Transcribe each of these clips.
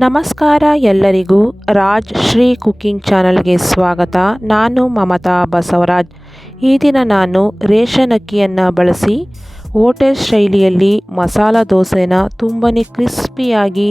ನಮಸ್ಕಾರ ಎಲ್ಲರಿಗೂ ರಾಜ್ ಶ್ರೀ ಕುಕಿಂಗ್ ಚಾನಲ್ಗೆ ಸ್ವಾಗತ. ನಾನು ಮಮತಾ ಬಸವರಾಜ್. ಈ ದಿನ ನಾನು ರೇಷನ್ ಅಕ್ಕಿಯನ್ನು ಬಳಸಿ ಹೋಟೆಲ್ ಶೈಲಿಯಲ್ಲಿ ಮಸಾಲ ದೋಸೆನ ತುಂಬಾ ಕ್ರಿಸ್ಪಿಯಾಗಿ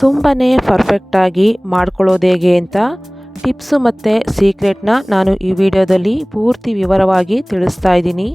ತುಂಬಾ ಪರ್ಫೆಕ್ಟಾಗಿ ಮಾಡ್ಕೊಳ್ಳೋದು ಹೇಗೆ ಅಂತ ಟಿಪ್ಸು ಮತ್ತು ಸೀಕ್ರೆಟ್ನ ನಾನು ಈ ವಿಡಿಯೋದಲ್ಲಿ ಪೂರ್ತಿ ವಿವರವಾಗಿ ತಿಳಿಸ್ತಾ ಇದ್ದೀನಿ.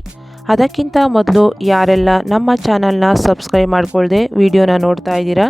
ಅದಕ್ಕಿಂತ ಮೊದಲು ಯಾರೆಲ್ಲ ನಮ್ಮ ಚಾನಲ್ನ ಸಬ್ಸ್ಕ್ರೈಬ್ ಮಾಡ್ಕೊಳ್ಳದೆ ವಿಡಿಯೋನ ನೋಡ್ತಾ ಇದ್ದೀರಾ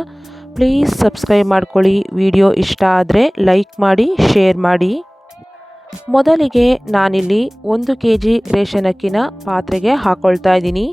ಪ್ಲೀಸ್ ಸಬ್ಸ್ಕ್ರೈಬ್ ಮಾಡ್ಕೊಳ್ಳಿ. ವಿಡಿಯೋ ಇಷ್ಟ ಆದರೆ ಲೈಕ್ ಮಾಡಿ ಶೇರ್ ಮಾಡಿ. ಮೊದಲಿಗೆ ನಾನಿಲ್ಲಿ ಒಂದು ಕೆ ಜಿ ರೇಷನ್ ಅಕ್ಕಿನ ಪಾತ್ರೆಗೆ ಹಾಕ್ಕೊಳ್ತಾ ಇದ್ದೀನಿ.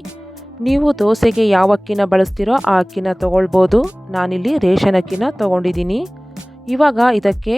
ನೀವು ದೋಸೆಗೆ ಯಾವ ಅಕ್ಕಿನ ಬಳಸ್ತೀರೋ ಆ ಅಕ್ಕಿನ ತೊಗೊಳ್ಬೋದು. ನಾನಿಲ್ಲಿ ರೇಷನ್ ಅಕ್ಕಿನ ತೊಗೊಂಡಿದ್ದೀನಿ. ಇವಾಗ ಇದಕ್ಕೆ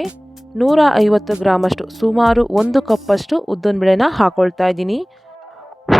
ನೂರ ಐವತ್ತು ಗ್ರಾಮಷ್ಟು, ಸುಮಾರು ಒಂದು ಕಪ್ಪಷ್ಟು ಉದ್ದಿನಬೇಳೆನ ಹಾಕ್ಕೊಳ್ತಾ ಇದ್ದೀನಿ.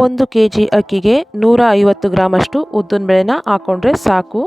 ಒಂದು ಕೆ ಜಿ ಅಕ್ಕಿಗೆ ನೂರ ಐವತ್ತು ಗ್ರಾಮಷ್ಟು ಉದ್ದಿನಬೇಳೆನ ಹಾಕ್ಕೊಂಡ್ರೆ ಸಾಕು.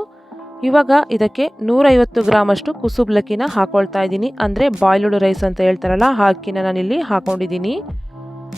ಇವಾಗ ಇದಕ್ಕೆ ನೂರೈವತ್ತು ಗ್ರಾಮಷ್ಟು ಕುಸುಬ್ಲಕ್ಕಿನ ಹಾಕೊಳ್ತಾ ಇದ್ದೀನಿ. ಅಂದರೆ ಬಾಯ್ಲ್ಡ್ ರೈಸ್ ಅಂತ ಹೇಳ್ತಾರಲ್ಲ, ಆ ಅಕ್ಕಿನ ನಾನಿಲ್ಲಿ ಹಾಕೊಂಡಿದ್ದೀನಿ.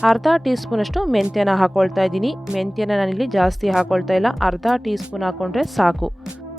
ಅರ್ಧ ಟೀ ಸ್ಪೂನಷ್ಟು ಮೆಂತ್ಯನ ಹಾಕೊಳ್ತಾ ಇದ್ದೀನಿ. ಮೆಂತ್ಯನ ನಾನಿಲ್ಲಿ ಜಾಸ್ತಿ ಹಾಕೊಳ್ತಾ ಇಲ್ಲ. ಅರ್ಧ ಟೀ ಸ್ಪೂನ್ ಹಾಕೊಂಡ್ರೆ ಸಾಕು.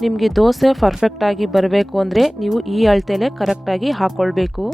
ನಿಮಗೆ ದೋಸೆ ಪರ್ಫೆಕ್ಟಾಗಿ ಬರಬೇಕು ಅಂದರೆ ನೀವು ಈ ಅಳತೆಲೆ ಕರೆಕ್ಟಾಗಿ ಹಾಕ್ಕೊಳ್ಬೇಕು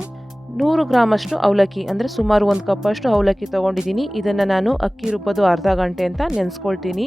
ನೂರು ಗ್ರಾಮಷ್ಟು ಅವಲಕ್ಕಿ, ಅಂದರೆ ಸುಮಾರು ಒಂದು ಕಪ್ಪಷ್ಟು ಅವಲಕ್ಕಿ ತೊಗೊಂಡಿದ್ದೀನಿ. ಇದನ್ನು ನಾನು ಅಕ್ಕಿ ರುಬ್ಬೋದು ಅರ್ಧ ಗಂಟೆ ಅಂತ ನೆನೆಸ್ಕೊಳ್ತೀನಿ.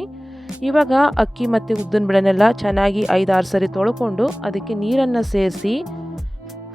ಇವಾಗ ಅಕ್ಕಿ ಮತ್ತು ಉದ್ದಿನ ಬೆಳೆನೆಲ್ಲ ಚೆನ್ನಾಗಿ ಐದಾರು ಸರಿ ತೊಳ್ಕೊಂಡು ಅದಕ್ಕೆ ನೀರನ್ನು ಸೇರಿಸಿ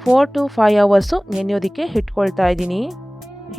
ಫೋರ್ ಟು ಫೈವ್ ಅವರ್ಸು ನೆನೆಯೋದಕ್ಕೆ ಇಟ್ಕೊಳ್ತಾ ಇದ್ದೀನಿ.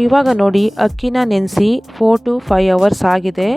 ಇವಾಗ ನೋಡಿ ಅಕ್ಕಿನ ನೆನೆಸಿ ಫೋರ್ ಟು ಫೈವ್ ಅವರ್ಸ್ ಆಗಿದೆ.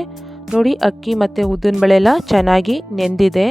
ನೋಡಿ ಅಕ್ಕಿ ಮತ್ತು ಉದ್ದಿನ ಬೆಳೆ ಎಲ್ಲ ಚೆನ್ನಾಗಿ ನೆಂದಿದೆ.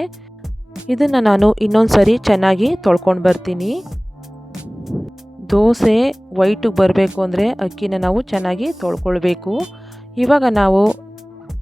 ಇದನ್ನು ನಾನು ಇನ್ನೊಂದು ಸರಿ ಚೆನ್ನಾಗಿ ತೊಳ್ಕೊಂಡು ಬರ್ತೀನಿ. ದೋಸೆ ವೈಟಿಗೆ ಬರಬೇಕು ಅಂದರೆ ಅಕ್ಕಿನ ನಾವು ಚೆನ್ನಾಗಿ ತೊಳ್ಕೊಳ್ಬೇಕು. ಇವಾಗ ನಾವು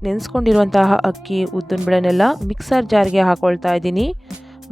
ನೆನೆಸ್ಕೊಂಡಿರುವಂತಹ ಅಕ್ಕಿ, ಉದ್ದಿನ ಬೇಳೆನೆಲ್ಲ ಮಿಕ್ಸರ್ ಜಾರ್ಗೆ ಹಾಕ್ಕೊಳ್ತಾ ಇದ್ದೀನಿ.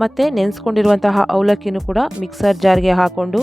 ಮತ್ತು ನೆನೆಸ್ಕೊಂಡಿರುವಂತಹ ಅವಲಕ್ಕಿನೂ ಕೂಡ ಮಿಕ್ಸರ್ ಜಾರ್ಗೆ ಹಾಕ್ಕೊಂಡು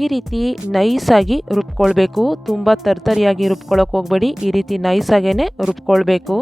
ಈ ರೀತಿ ನೈಸಾಗಿ ರುಬ್ಕೊಳ್ಬೇಕು. ತುಂಬ ತರ್ತರಿಯಾಗಿ ರುಬ್ಕೊಳ್ಳೋಕೆ ಹೋಗಬೇಡಿ. ಈ ರೀತಿ ನೈಸಾಗೇ ರುಬ್ಕೊಳ್ಬೇಕು.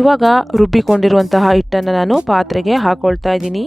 ಇವಾಗ ರುಬ್ಬಿಕೊಂಡಿರುವಂತಹ ಹಿಟ್ಟನ್ನು ನಾನು ಪಾತ್ರೆಗೆ ಹಾಕ್ಕೊಳ್ತಾ ಇದ್ದೀನಿ.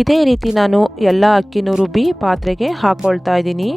ಇದೇ ರೀತಿ ನಾನು ಎಲ್ಲ ಅಕ್ಕಿನೂ ರುಬ್ಬಿ ಪಾತ್ರೆಗೆ ಹಾಕ್ಕೊಳ್ತಾ ಇದ್ದೀನಿ.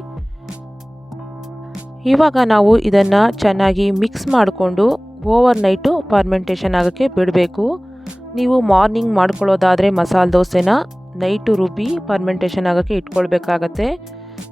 ಇವಾಗ ನಾವು ಇದನ್ನು ಚೆನ್ನಾಗಿ ಮಿಕ್ಸ್ ಮಾಡಿಕೊಂಡು ಓವರ್ ನೈಟು ಫರ್ಮೆಂಟೇಷನ್ ಆಗೋಕ್ಕೆ ಬಿಡಬೇಕು. ನೀವು ಮಾರ್ನಿಂಗ್ ಮಾಡ್ಕೊಳ್ಳೋದಾದರೆ ಮಸಾಲೆ ದೋಸೆನ ನೈಟು ರುಬ್ಬಿ ಪರ್ಮೆಂಟೇಷನ್ ಆಗೋಕ್ಕೆ ಇಟ್ಕೊಳ್ಬೇಕಾಗತ್ತೆ.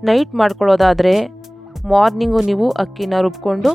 ನೈಟ್ ಮಾಡ್ಕೊಳ್ಳೋದಾದರೆ ಮಾರ್ನಿಂಗು ನೀವು ಅಕ್ಕಿನ ರುಬ್ಕೊಂಡು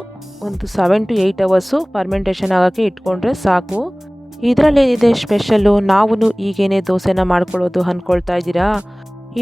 ಒಂದು seven to eight hours fermentation ಆಗೋಕ್ಕೆ ಇಟ್ಕೊಂಡ್ರೆ ಸಾಕು. ಇದರಲ್ಲೇನಿದೆ ಸ್ಪೆಷಲ್ಲು ನಾವು ಈಗೇನೆ ದೋಸೆನ ಮಾಡ್ಕೊಳ್ಳೋದು ಅಂದ್ಕೊಳ್ತಾ ಇದ್ದೀರಾ?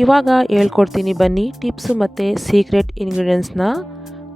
ಇವಾಗ ಹೇಳ್ಕೊಡ್ತೀನಿ ಬನ್ನಿ ಟಿಪ್ಸು ಮತ್ತು ಸೀಕ್ರೆಟ್ ಇಂಗ್ರೀಡಿಯೆಂಟ್ಸ್ನ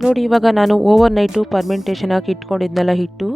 ನೋಡಿ, ಇವಾಗ ನಾನು ಓವರ್ ನೈಟು ಪರ್ಮೆಂಟೇಷನ್ ಹಾಕಿ ಇಟ್ಕೊಂಡಿದ್ನಲ್ಲ ಹಿಟ್ಟು.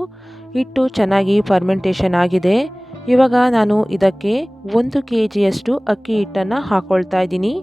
ಹಿಟ್ಟು ಚೆನ್ನಾಗಿ ಪರ್ಮೆಂಟೇಷನ್ ಆಗಿದೆ. ಇವಾಗ ನಾನು ಇದಕ್ಕೆ ಒಂದು ಕೆ ಜಿಯಷ್ಟು ಅಕ್ಕಿ ಹಿಟ್ಟನ್ನು ಹಾಕ್ಕೊಳ್ತಾ ಇದ್ದೀನಿ.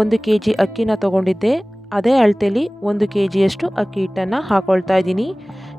ಒಂದು ಕೆ ಜಿ ಅಕ್ಕಿನ ತೊಗೊಂಡಿದ್ದೆ. ಅದೇ ಅಳತೆಯಲ್ಲಿ ಒಂದು ಕೆ ಜಿಯಷ್ಟು ಅಕ್ಕಿ ಹಿಟ್ಟನ್ನು ಹಾಕ್ಕೊಳ್ತಾ ಇದ್ದೀನಿ.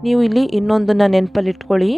ನೀವು ಇಲ್ಲಿ ಇನ್ನೊಂದನ್ನು ನೆನಪಲ್ಲಿಟ್ಕೊಳ್ಳಿ.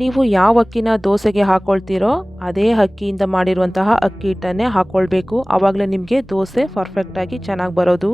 ನೀವು ಯಾವ ಅಕ್ಕಿನ ದೋಸೆಗೆ ಹಾಕ್ಕೊಳ್ತೀರೋ ಅದೇ ಅಕ್ಕಿಯಿಂದ ಮಾಡಿರುವಂತಹ ಅಕ್ಕಿ ಹಿಟ್ಟನ್ನೇ ಹಾಕ್ಕೊಳ್ಬೇಕು ಆವಾಗಲೇ ನಿಮಗೆ ದೋಸೆ ಪರ್ಫೆಕ್ಟಾಗಿ ಚೆನ್ನಾಗಿ ಬರೋದು.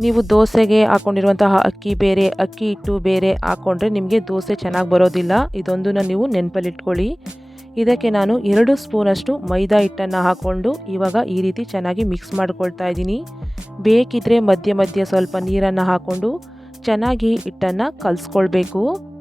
ನೀವು ದೋಸೆಗೆ ಹಾಕ್ಕೊಂಡಿರುವಂತಹ ಅಕ್ಕಿ ಬೇರೆ, ಅಕ್ಕಿ ಹಿಟ್ಟು ಬೇರೆ ಹಾಕ್ಕೊಂಡ್ರೆ ನಿಮಗೆ ದೋಸೆ ಚೆನ್ನಾಗಿ ಬರೋದಿಲ್ಲ. ಇದೊಂದನ್ನು ನೀವು ನೆನಪಲ್ಲಿಟ್ಕೊಳ್ಳಿ. ಇದಕ್ಕೆ ನಾನು ಎರಡು ಸ್ಪೂನಷ್ಟು ಮೈದಾ ಹಿಟ್ಟನ್ನು ಹಾಕ್ಕೊಂಡು ಇವಾಗ ಈ ರೀತಿ ಚೆನ್ನಾಗಿ ಮಿಕ್ಸ್ ಮಾಡ್ಕೊಳ್ತಾ ಇದ್ದೀನಿ. ಬೇಕಿದ್ದರೆ ಮಧ್ಯ ಮಧ್ಯ ಸ್ವಲ್ಪ ನೀರನ್ನು ಹಾಕ್ಕೊಂಡು ಚೆನ್ನಾಗಿ ಹಿಟ್ಟನ್ನು ಕಲಿಸ್ಕೊಳ್ಬೇಕು.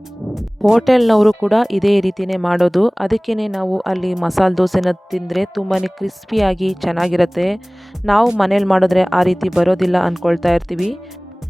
ಹೋಟೆಲ್ನವರು ಕೂಡ ಇದೇ ರೀತಿನೇ ಮಾಡೋದು. ಅದಕ್ಕೇ ನಾವು ಅಲ್ಲಿ ಮಸಾಲೆ ದೋಸೆನ ತಿಂದರೆ ತುಂಬಾ ಕ್ರಿಸ್ಪಿಯಾಗಿ ಚೆನ್ನಾಗಿರುತ್ತೆ. ನಾವು ಮನೇಲಿ ಮಾಡಿದ್ರೆ ಆ ರೀತಿ ಬರೋದಿಲ್ಲ ಅಂದ್ಕೊಳ್ತಾ ಇರ್ತೀವಿ.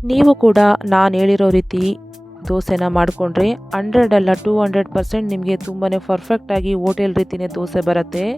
ನೀವು ಕೂಡ ನಾನು ಹೇಳಿರೋ ರೀತಿ ದೋಸೆನ ಮಾಡಿಕೊಂಡ್ರೆ ಹಂಡ್ರೆಡ್ ಟೂ ಹಂಡ್ರೆಡ್ ಪರ್ಸೆಂಟ್ ನಿಮಗೆ ತುಂಬಾ ಪರ್ಫೆಕ್ಟಾಗಿ ಹೋಟೆಲ್ ರೀತಿಯೇ ದೋಸೆ ಬರುತ್ತೆ.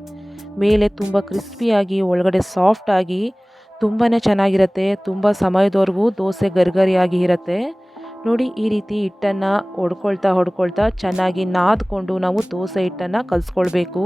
ಮೇಲೆ ತುಂಬ ಕ್ರಿಸ್ಪಿಯಾಗಿ, ಒಳಗಡೆ ಸಾಫ್ಟಾಗಿ ತುಂಬಾ ಚೆನ್ನಾಗಿರುತ್ತೆ. ತುಂಬ ಸಮಯದವರೆಗೂ ದೋಸೆ ಗರಿಗರಿಯಾಗಿ ಇರುತ್ತೆ. ನೋಡಿ ಈ ರೀತಿ ಹಿಟ್ಟನ್ನು ಹೊಡ್ಕೊಳ್ತಾ ಹೊಡ್ಕೊಳ್ತಾ ಚೆನ್ನಾಗಿ ನಾದ್ಕೊಂಡು ನಾವು ದೋಸೆ ಹಿಟ್ಟನ್ನು ಕಲಿಸ್ಕೊಳ್ಬೇಕು.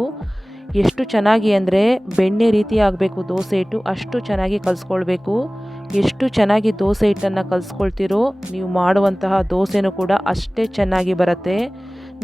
ಎಷ್ಟು ಚೆನ್ನಾಗಿ ಅಂದರೆ ಬೆಣ್ಣೆ ರೀತಿ ಆಗಬೇಕು ದೋಸೆ ಹಿಟ್ಟು, ಅಷ್ಟು ಚೆನ್ನಾಗಿ ಕಲಿಸ್ಕೊಳ್ಬೇಕು. ಎಷ್ಟು ಚೆನ್ನಾಗಿ ದೋಸೆ ಹಿಟ್ಟನ್ನು ಕಲಿಸ್ಕೊಳ್ತೀರೋ ನೀವು ಮಾಡುವಂತಹ ದೋಸೆನೂ ಕೂಡ ಅಷ್ಟೇ ಚೆನ್ನಾಗಿ ಬರುತ್ತೆ.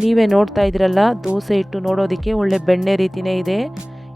ನೀವೇ ನೋಡ್ತಾ ಇದ್ದೀರಲ್ಲ ದೋಸೆ ಹಿಟ್ಟು ನೋಡೋದಕ್ಕೆ ಒಳ್ಳೆ ಬೆಣ್ಣೆ ರೀತಿಯೇ ಇದೆ.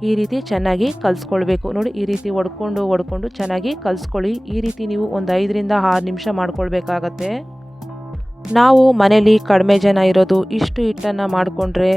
ಈ ರೀತಿ ಚೆನ್ನಾಗಿ ಕಲಿಸ್ಕೊಳ್ಬೇಕು. ನೋಡಿ ಈ ರೀತಿ ಒಡ್ಕೊಂಡು ಒಡ್ಕೊಂಡು ಚೆನ್ನಾಗಿ ಕಲಿಸ್ಕೊಳ್ಳಿ. ಈ ರೀತಿ ನೀವು ಒಂದು ಐದರಿಂದ ಆರು ನಿಮಿಷ ಮಾಡ್ಕೊಳ್ಬೇಕಾಗತ್ತೆ. ನಾವು ಮನೇಲಿ ಕಡಿಮೆ ಜನ ಇರೋದು ಇಷ್ಟು ಹಿಟ್ಟನ್ನು ಮಾಡಿಕೊಂಡ್ರೆ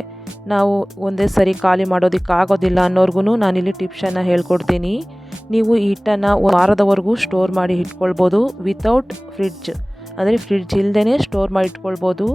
ನಾವು ಒಂದೇ ಸರಿ ಖಾಲಿ ಮಾಡೋದಕ್ಕೆ ಆಗೋದಿಲ್ಲ ಅನ್ನೋರ್ಗು ನಾನಿಲ್ಲಿ ಟಿಪ್ಸನ್ನು ಹೇಳ್ಕೊಡ್ತೀನಿ. ನೀವು ಈ ಹಿಟ್ಟನ್ನು ವಾರದವರೆಗೂ ಸ್ಟೋರ್ ಮಾಡಿ ಇಟ್ಕೊಳ್ಬೋದು ವಿತೌಟ್ ಫ್ರಿಡ್ಜ್ ಅಂದರೆ ಫ್ರಿಡ್ಜ್ ಇಲ್ಲದೇ ಸ್ಟೋರ್ ಮಾಡಿ ಇಟ್ಕೊಳ್ಬೋದು.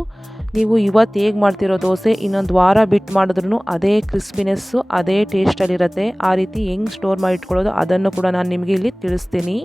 ನೀವು ಇವತ್ತು ಹೇಗೆ ಮಾಡ್ತಿರೋ ದೋಸೆ ಇನ್ನೊಂದು ವಾರ ಬಿಟ್ಟು ಮಾಡಿದ್ರೂ ಅದೇ ಕ್ರಿಸ್ಪಿನೆಸ್ಸು, ಅದೇ ಟೇಸ್ಟಲ್ಲಿರುತ್ತೆ. ಆ ರೀತಿ ಹೆಂಗೆ ಸ್ಟೋರ್ ಮಾಡಿ ಇಟ್ಕೊಳ್ಳೋದು ಅದನ್ನು ಕೂಡ ನಾನು ನಿಮಗೆ ಇಲ್ಲಿ ತಿಳಿಸ್ತೀನಿ.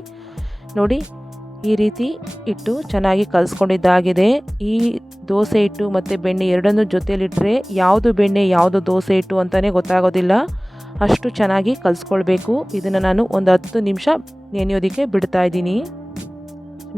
ನೋಡಿ ಈ ರೀತಿ ಇಟ್ಟು ಚೆನ್ನಾಗಿ ಕಲಿಸ್ಕೊಂಡಿದ್ದಾಗಿದೆ. ಈ ದೋಸೆ ಹಿಟ್ಟು ಮತ್ತು ಬೆಣ್ಣೆ ಎರಡನ್ನೂ ಜೊತೆಯಲ್ಲಿಟ್ಟರೆ ಯಾವುದು ಬೆಣ್ಣೆ, ಯಾವುದು ದೋಸೆ ಹಿಟ್ಟು ಅಂತಲೇ ಗೊತ್ತಾಗೋದಿಲ್ಲ. ಅಷ್ಟು ಚೆನ್ನಾಗಿ ಕಲಿಸ್ಕೊಳ್ಬೇಕು. ಇದನ್ನು ನಾನು ಒಂದು ಹತ್ತು ನಿಮಿಷ ನೆನೆಯೋದಕ್ಕೆ ಬಿಡ್ತಾ ಇದ್ದೀನಿ.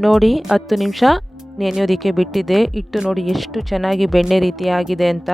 ನೋಡಿ, ಹತ್ತು ನಿಮಿಷ ನೆನೆಯೋದಕ್ಕೆ ಬಿಟ್ಟಿದ್ದೆ. ಇಟ್ಟು ನೋಡಿ ಎಷ್ಟು ಚೆನ್ನಾಗಿ ಬೆಣ್ಣೆ ರೀತಿಯಾಗಿದೆ ಅಂತ.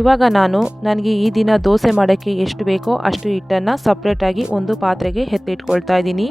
ಇವಾಗ ನಾನು ನನಗೆ ಈ ದಿನ ದೋಸೆ ಮಾಡೋಕ್ಕೆ ಎಷ್ಟು ಬೇಕೋ ಅಷ್ಟು ಹಿಟ್ಟನ್ನು ಸಪ್ರೇಟಾಗಿ ಒಂದು ಪಾತ್ರೆಗೆ ಎತ್ತಿಟ್ಕೊಳ್ತಾ ಇದ್ದೀನಿ.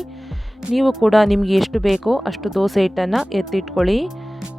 ನೀವು ಕೂಡ ನಿಮಗೆ ಎಷ್ಟು ಬೇಕೋ ಅಷ್ಟು ದೋಸೆ ಹಿಟ್ಟನ್ನು ಎತ್ತಿಟ್ಕೊಳ್ಳಿ.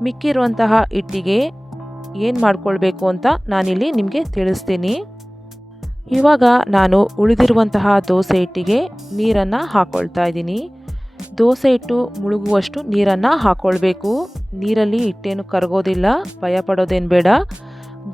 ಮಿಕ್ಕಿರುವಂತಹ ಹಿಟ್ಟಿಗೆ ಏನು ಮಾಡ್ಕೊಳ್ಬೇಕು ಅಂತ ನಾನಿಲ್ಲಿ ನಿಮಗೆ ತಿಳಿಸ್ತೀನಿ. ಇವಾಗ ನಾನು ಉಳಿದಿರುವಂತಹ ದೋಸೆ ಹಿಟ್ಟಿಗೆ ನೀರನ್ನು ಹಾಕ್ಕೊಳ್ತಾ ಇದ್ದೀನಿ. ದೋಸೆ ಹಿಟ್ಟು ಮುಳುಗುವಷ್ಟು ನೀರನ್ನು ಹಾಕ್ಕೊಳ್ಬೇಕು ನೀರಲ್ಲಿ ಹಿಟ್ಟೇನು ಕರಗೋದಿಲ್ಲ, ಭಯ ಪಡೋದೇನು ಬೇಡ.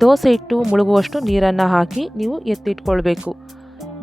ದೋಸೆ ಹಿಟ್ಟು ಮುಳುಗುವಷ್ಟು ನೀರನ್ನು ಹಾಕಿ ನೀವು ಎತ್ತಿಟ್ಕೊಳ್ಬೇಕು.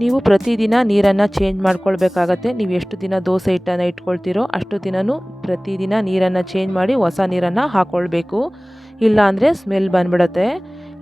ನೀವು ಪ್ರತಿದಿನ ನೀರನ್ನು ಚೇಂಜ್ ಮಾಡ್ಕೊಳ್ಬೇಕಾಗತ್ತೆ. ನೀವು ಎಷ್ಟು ದಿನ ದೋಸೆ ಹಿಟ್ಟನ್ನು ಇಟ್ಕೊಳ್ತೀರೋ ಅಷ್ಟು ದಿನವೂ ಪ್ರತಿದಿನ ನೀರನ್ನು ಚೇಂಜ್ ಮಾಡಿ ಹೊಸ ನೀರನ್ನು ಹಾಕ್ಕೊಳ್ಬೇಕು ಇಲ್ಲಾಂದರೆ ಸ್ಮೆಲ್ ಬಂದ್ಬಿಡತ್ತೆ.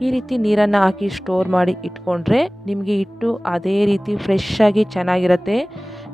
ಈ ರೀತಿ ನೀರನ್ನು ಹಾಕಿ ಸ್ಟೋರ್ ಮಾಡಿ ಇಟ್ಕೊಂಡ್ರೆ ನಿಮಗೆ ಹಿಟ್ಟು ಅದೇ ರೀತಿ ಫ್ರೆಶ್ ಆಗಿ ಚೆನ್ನಾಗಿರುತ್ತೆ.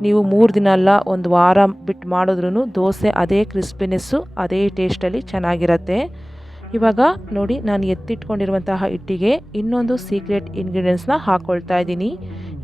ನೀವು ಮೂರು ದಿನ ಅಲ್ಲ, ಒಂದು ವಾರ ಬಿಟ್ಟು ಮಾಡಿದ್ರೂ ದೋಸೆ ಅದೇ ಕ್ರಿಸ್ಪಿನೆಸ್ಸು ಅದೇ ಟೇಸ್ಟಲ್ಲಿ ಚೆನ್ನಾಗಿರುತ್ತೆ. ಇವಾಗ ನೋಡಿ, ನಾನು ಎತ್ತಿಟ್ಕೊಂಡಿರುವಂತಹ ಹಿಟ್ಟಿಗೆ ಇನ್ನೊಂದು ಸೀಕ್ರೆಟ್ ಇಂಗ್ರೀಡಿಯೆಂಟ್ಸ್ನ ಹಾಕ್ಕೊಳ್ತಾ ಇದ್ದೀನಿ.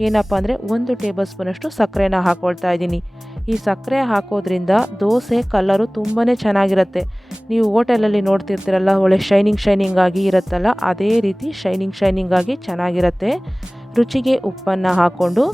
ಏನಪ್ಪ ಅಂದರೆ ಒಂದು ಟೇಬಲ್ ಸ್ಪೂನಷ್ಟು ಸಕ್ಕರೆನ ಹಾಕ್ಕೊಳ್ತಾ ಇದ್ದೀನಿ. ಈ ಸಕ್ಕರೆ ಹಾಕೋದ್ರಿಂದ ದೋಸೆ ಕಲರು ತುಂಬಾ ಚೆನ್ನಾಗಿರುತ್ತೆ. ನೀವು ಹೋಟೆಲಲ್ಲಿ ನೋಡ್ತಿರ್ತೀರಲ್ಲ, ಒಳ್ಳೆ ಶೈನಿಂಗ್ ಶೈನಿಂಗ್ ಆಗಿ ಇರುತ್ತಲ್ಲ, ಅದೇ ರೀತಿ ಶೈನಿಂಗ್ ಶೈನಿಂಗ್ ಆಗಿ ಚೆನ್ನಾಗಿರುತ್ತೆ. ರುಚಿಗೆ ಉಪ್ಪನ್ನು ಹಾಕ್ಕೊಂಡು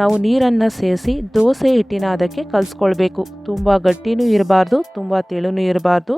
ನಾವು ನೀರನ್ನು ಸೇರಿಸಿ ದೋಸೆ ಹಿಟ್ಟಿನ ಅದಕ್ಕೆ ಕಲಿಸ್ಕೊಳ್ಬೇಕು. ತುಂಬ ಗಟ್ಟಿನೂ ಇರಬಾರ್ದು, ತುಂಬ ತೆಳುನೂ ಇರಬಾರ್ದು.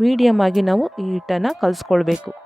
ಮೀಡಿಯಮ್ ಆಗಿ ನಾವು ಈ ಹಿಟ್ಟನ್ನು ಕಲಿಸ್ಕೊಳ್ಬೇಕು.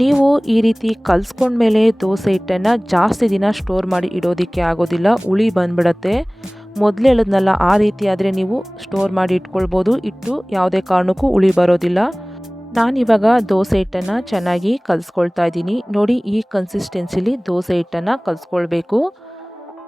ನೀವು ಈ ರೀತಿ ಕಲಿಸ್ಕೊಂಡ್ಮೇಲೆ ದೋಸೆ ಹಿಟ್ಟನ್ನು ಜಾಸ್ತಿ ದಿನ ಸ್ಟೋರ್ ಮಾಡಿ ಇಡೋದಕ್ಕೆ ಆಗೋದಿಲ್ಲ, ಹುಳಿ ಬಂದ್ಬಿಡತ್ತೆ. ಮೊದಲು ಹೇಳಿದ್ನಲ್ಲ, ಆ ರೀತಿ ಆದರೆ ನೀವು ಸ್ಟೋರ್ ಮಾಡಿ ಇಟ್ಕೊಳ್ಬೋದು. ಇಟ್ಟು ಯಾವುದೇ ಕಾರಣಕ್ಕೂ ಹುಳಿ ಬರೋದಿಲ್ಲ. ನಾನಿವಾಗ ದೋಸೆ ಹಿಟ್ಟನ್ನು ಚೆನ್ನಾಗಿ ಕಲಿಸ್ಕೊಳ್ತಾ ಇದ್ದೀನಿ. ನೋಡಿ, ಈ ಕನ್ಸಿಸ್ಟೆನ್ಸಿಲಿ ದೋಸೆ ಹಿಟ್ಟನ್ನು ಕಲಿಸ್ಕೊಳ್ಬೇಕು.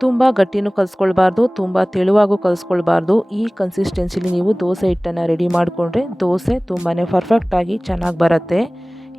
ತುಂಬ ಗಟ್ಟಿನೂ ಕಲಿಸ್ಕೊಳ್ಬಾರ್ದು, ತುಂಬ ತೆಳುವಾಗೂ ಕಲಿಸ್ಕೊಳ್ಬಾರ್ದು. ಈ ಕನ್ಸಿಸ್ಟೆನ್ಸಿಲಿ ನೀವು ದೋಸೆ ಹಿಟ್ಟನ್ನು ರೆಡಿ ಮಾಡಿಕೊಂಡ್ರೆ ದೋಸೆ ತುಂಬಾ ಪರ್ಫೆಕ್ಟಾಗಿ ಚೆನ್ನಾಗಿ ಬರುತ್ತೆ.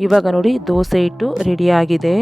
ಇವಾಗ ನೋಡಿ ದೋಸೆ ಹಿಟ್ಟು ರೆಡಿಯಾಗಿದೆ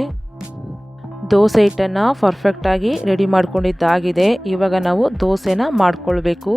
ದೋಸೆ ಹಿಟ್ಟನ್ನು ಪರ್ಫೆಕ್ಟಾಗಿ ರೆಡಿ ಮಾಡ್ಕೊಂಡಿದ್ದಾಗಿದೆ. ಇವಾಗ ನಾವು ದೋಸೆನ ಮಾಡಿಕೊಳ್ಬೇಕು.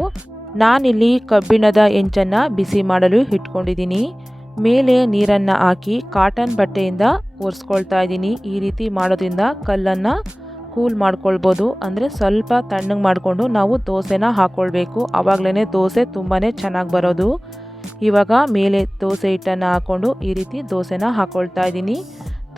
ನಾನಿಲ್ಲಿ ಕಬ್ಬಿಣದ ಹೆಂಚನ್ನು ಬಿಸಿ ಮಾಡಲು ಇಟ್ಕೊಂಡಿದ್ದೀನಿ. ಮೇಲೆ ನೀರನ್ನು ಹಾಕಿ ಕಾಟನ್ ಬಟ್ಟೆಯಿಂದ ಒರೆಸ್ಕೊಳ್ತಾ ಇದ್ದೀನಿ. ಈ ರೀತಿ ಮಾಡೋದ್ರಿಂದ ಕಲ್ಲನ್ನು ಕೂಲ್ ಮಾಡ್ಕೊಳ್ಬೋದು. ಅಂದರೆ ಸ್ವಲ್ಪ ತಣ್ಣಗೆ ಮಾಡಿಕೊಂಡು ನಾವು ದೋಸೆನ ಹಾಕ್ಕೊಳ್ಬೇಕು ಆವಾಗಲೇ ದೋಸೆ ತುಂಬಾ ಚೆನ್ನಾಗಿ ಬರೋದು. ಇವಾಗ ಮೇಲೆ ದೋಸೆ ಹಿಟ್ಟನ್ನು ಹಾಕ್ಕೊಂಡು ಈ ರೀತಿ ದೋಸೆನ ಹಾಕ್ಕೊಳ್ತಾ ಇದ್ದೀನಿ.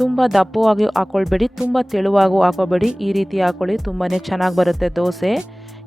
ತುಂಬ ದಪ್ಪವಾಗಿ ಹಾಕ್ಕೊಳ್ಬೇಡಿ ತುಂಬ ತೆಳುವಾಗೂ ಹಾಕೋಬೇಡಿ. ಈ ರೀತಿ ಹಾಕ್ಕೊಳ್ಳಿ ತುಂಬಾ ಚೆನ್ನಾಗಿ ಬರುತ್ತೆ ದೋಸೆ.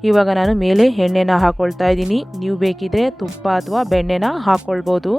ಇವಾಗ ನಾನು ಮೇಲೆ ಎಣ್ಣೆನ ಹಾಕ್ಕೊಳ್ತಾ ಇದ್ದೀನಿ. ನೀವು ಬೇಕಿದ್ರೆ ತುಪ್ಪ ಅಥವಾ ಬೆಣ್ಣೆನ ಹಾಕ್ಕೊಳ್ಬೋದು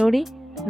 ನೋಡಿ,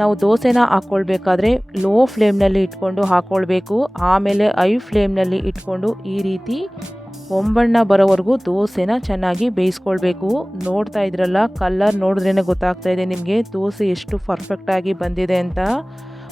ನಾವು ದೋಸೆನ ಹಾಕ್ಕೊಳ್ಬೇಕಾದ್ರೆ ಲೋ ಫ್ಲೇಮ್ನಲ್ಲಿ ಇಟ್ಕೊಂಡು ಹಾಕ್ಕೊಳ್ಬೇಕು ಆಮೇಲೆ ಐ ಫ್ಲೇಮ್ನಲ್ಲಿ ಇಟ್ಕೊಂಡು ಈ ರೀತಿ ಒಂಬಣ್ಣ ಬರೋವರೆಗೂ ದೋಸೆನ ಚೆನ್ನಾಗಿ ಬೇಯಿಸ್ಕೊಳ್ಬೇಕು. ನೋಡ್ತಾ ಇದ್ರಲ್ಲ ಕಲ್ಲರ್ ನೋಡಿದ್ರೇ ಗೊತ್ತಾಗ್ತಾ ಇದೆ ನಿಮಗೆ, ದೋಸೆ ಎಷ್ಟು ಪರ್ಫೆಕ್ಟಾಗಿ ಬಂದಿದೆ ಅಂತ.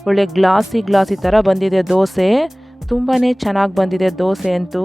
ಒಳ್ಳೆ ಗ್ಲಾಸಿ ಗ್ಲಾಸಿ ಥರ ಬಂದಿದೆ ದೋಸೆ. ತುಂಬಾ ಚೆನ್ನಾಗಿ ಬಂದಿದೆ ದೋಸೆ ಅಂತೂ.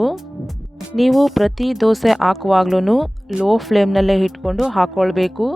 ನೀವು ಪ್ರತಿ ದೋಸೆ ಹಾಕುವಾಗ್ಲೂ ಲೋ ಫ್ಲೇಮ್ನಲ್ಲೇ ಇಟ್ಕೊಂಡು ಹಾಕ್ಕೊಳ್ಬೇಕು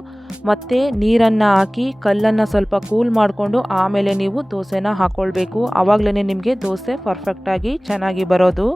ಮತ್ತು ನೀರನ್ನು ಹಾಕಿ, ಕಲ್ಲನ್ನು ಸ್ವಲ್ಪ ಕೂಲ್ ಮಾಡಿಕೊಂಡು ಆಮೇಲೆ ನೀವು ದೋಸೆನ ಹಾಕ್ಕೊಳ್ಬೇಕು ಆವಾಗಲೇ ನಿಮಗೆ ದೋಸೆ ಪರ್ಫೆಕ್ಟಾಗಿ ಚೆನ್ನಾಗಿ ಬರೋದು.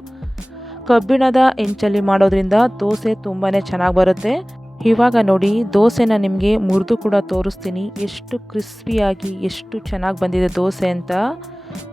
ಕಬ್ಬಿಣದ ಹೆಂಚಲ್ಲಿ ಮಾಡೋದ್ರಿಂದ ದೋಸೆ ತುಂಬಾ ಚೆನ್ನಾಗಿ ಬರುತ್ತೆ. ಇವಾಗ ನೋಡಿ, ದೋಸೆನ ನಿಮಗೆ ಮುರಿದು ಕೂಡ ತೋರಿಸ್ತೀನಿ. ಎಷ್ಟು ಕ್ರಿಸ್ಪಿಯಾಗಿ, ಎಷ್ಟು ಚೆನ್ನಾಗಿ ಬಂದಿದೆ ದೋಸೆ ಅಂತ.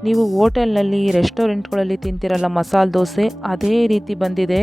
ನೀವು ಹೋಟೆಲ್ನಲ್ಲಿ, ರೆಸ್ಟೋರೆಂಟ್ಗಳಲ್ಲಿ ತಿಂತಿರಲ್ಲ ಮಸಾಲೆ ದೋಸೆ, ಅದೇ ರೀತಿ ಬಂದಿದೆ.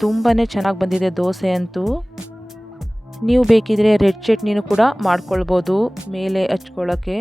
ತುಂಬಾ ಚೆನ್ನಾಗಿ ಬಂದಿದೆ ದೋಸೆ ಅಂತೂ. ನೀವು ಬೇಕಿದ್ರೆ ರೆಡ್ ಚಟ್ನಿನೂ ಕೂಡ ಮಾಡ್ಕೊಳ್ಬೋದು, ಮೇಲೆ ಹಚ್ಕೊಳ್ಳೋಕ್ಕೆ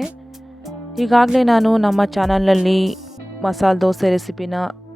ಈಗಾಗಲೇ ನಾನು ನಮ್ಮ ಚಾನಲ್ನಲ್ಲಿ ಮಸಾಲೆ ದೋಸೆ ರೆಸಿಪಿನ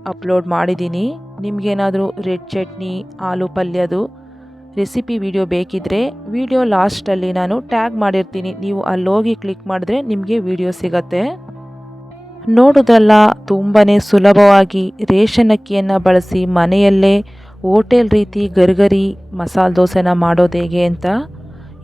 ಅಪ್ಲೋಡ್ ಮಾಡಿದ್ದೀನಿ. ನಿಮಗೇನಾದರೂ ರೆಡ್ ಚಟ್ನಿ, ಆಲೂ ಪಲ್ಯದು ರೆಸಿಪಿ ವಿಡಿಯೋ ಬೇಕಿದ್ದರೆ ವಿಡಿಯೋ ಲಾಸ್ಟಲ್ಲಿ ನಾನು ಟ್ಯಾಗ್ ಮಾಡಿರ್ತೀನಿ. ನೀವು ಅಲ್ಲೋಗಿ ಕ್ಲಿಕ್ ಮಾಡಿದ್ರೆ ನಿಮಗೆ ವಿಡಿಯೋ ಸಿಗತ್ತೆ. ನೋಡೋದಲ್ಲ ತುಂಬಾ ಸುಲಭವಾಗಿ ರೇಷನ್ ಅಕ್ಕಿಯನ್ನು ಬಳಸಿ ಮನೆಯಲ್ಲೇ ಹೋಟೆಲ್ ರೀತಿ ಗರ್ಗರಿ ಮಸಾಲೆ ದೋಸೆನ ಮಾಡೋದು ಹೇಗೆ ಅಂತ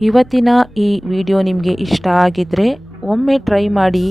ಇವತ್ತಿನ ಈ ವಿಡಿಯೋ ನಿಮಗೆ ಇಷ್ಟ ಆಗಿದ್ದರೆ ಒಮ್ಮೆ ಟ್ರೈ ಮಾಡಿ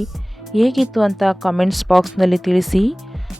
ಹೇಗಿತ್ತು ಅಂತ ಕಮೆಂಟ್ಸ್ ಬಾಕ್ಸ್ನಲ್ಲಿ ತಿಳಿಸಿ.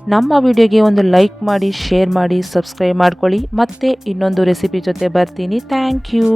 ನಮ್ಮ ವಿಡಿಯೋಗೆ ಒಂದು ಲೈಕ್ ಮಾಡಿ, ಶೇರ್ ಮಾಡಿ, ಸಬ್ಸ್ಕ್ರೈಬ್ ಮಾಡ್ಕೊಳ್ಳಿ. ಮತ್ತೆ ಇನ್ನೊಂದು ರೆಸಿಪಿ ಜೊತೆ ಬರ್ತೀನಿ. Thank you.